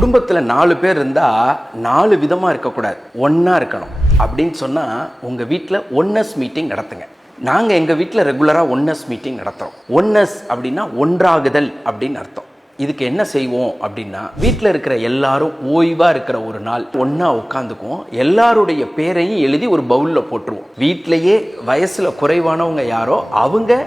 குடும்பத்தில் நாலு பேர் இருந்தால் நாலு விதமாக இருக்கக்கூடாது. ஒன்றா இருக்கணும். அப்படின்னு சொன்னால் உங்கள் வீட்டில் ஒன்னஸ் மீட்டிங் நடத்துங்க. நாங்கள் எங்கள் வீட்டில் ரெகுலராக ஒன்னஸ் மீட்டிங் நடத்துகிறோம் ஒன்னஸ் அப்படின்னா ஒன்றாகுதல் அப்படின்னு அர்த்தம். இதுக்கு என்ன செய்வோம் அப்படின்னா வீட்டில் இருக்கிற எல்லாரும் ஓய்வாக இருக்கிற ஒரு நாள் ஒன்றா உட்காந்துக்குவோம். எல்லாருடைய பேரையும் எழுதி ஒரு பவுலில் போட்டுருவோம். வீட்டிலையே வயசில் குறைவானவங்க யாரோ அவங்க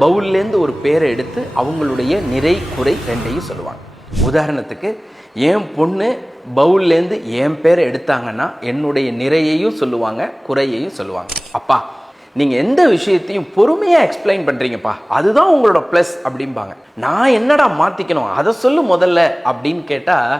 பவுல்லேருந்து ஒரு பேரை எடுத்து அவங்களுடைய நிறை குறை ரெண்டையும் சொல்லுவாங்க. உதாரணத்துக்கு என் பொண்ணு பவுல்லேருந்து என் பேரை எடுத்தாங்கன்னா என்னுடைய நிறையையும் சொல்லுவாங்க குறையையும் சொல்லுவாங்க. அப்பா நீங்கள் எந்த விஷயத்தையும் பொறுமையாக எக்ஸ்பிளைன் பண்ணுறீங்கப்பா அதுதான் உங்களோட ப்ளஸ் அப்படிம்பாங்க. நான் என்னடா மாற்றிக்கணும் அதை சொல்லு முதல்ல அப்படின்னு கேட்டால்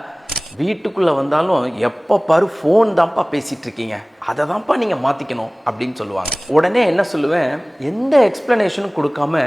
வீட்டுக்குள்ளே வந்தாலும் எப்போ பாரு ஃபோன் தான்ப்பா பேசிகிட்டு இருக்கீங்க. அதை தான்ப்பா நீங்கள் மாற்றிக்கணும் அப்படின்னு சொல்லுவாங்க. உடனே என்ன சொல்லுவேன்? எந்த எக்ஸ்ப்ளனேஷனும் கொடுக்காம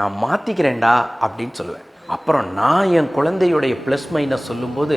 நான் மாற்றிக்கிறேன்டா அப்படின்னு சொல்லுவேன். அப்புறம் நான் என் குழந்தையுடைய ப்ளஸ் மைனஸ் சொல்லும்போது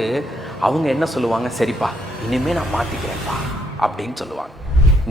அவங்க என்ன சொல்லுவாங்க? சரிப்பா இனிமேல் நான் மாற்றிக்கிறேன்ப்பா அப்படின்னு சொல்லுவாங்க.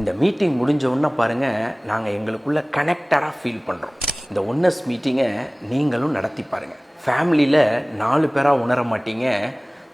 இந்த மீட்டிங் முடிஞ்ச உடனே பாருங்கள் நாங்கள் எங்களுக்குள்ள கனெக்டடாக ஃபீல் பண்ணுறோம் இந்த ஒன்னஸ் மீட்டிங்கை நீங்களும் நடத்தி பாருங்கள் ஃபேமிலியில் நாலு பேராக உணர மாட்டீங்க.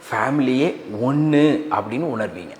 ஃபேமிலியே ஒன்று அப்படின்னு உணர்வீங்க.